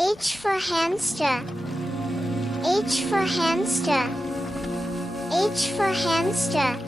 H for hamster. H for hamster. H for hamster.